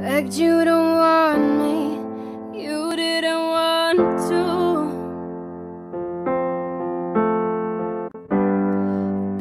Begged you don't want me, you didn't want to.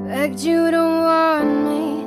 Begged you don't want me,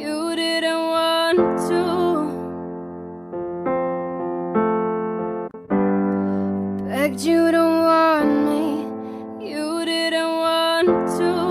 you didn't want to. Begged you don't want me, you didn't want to.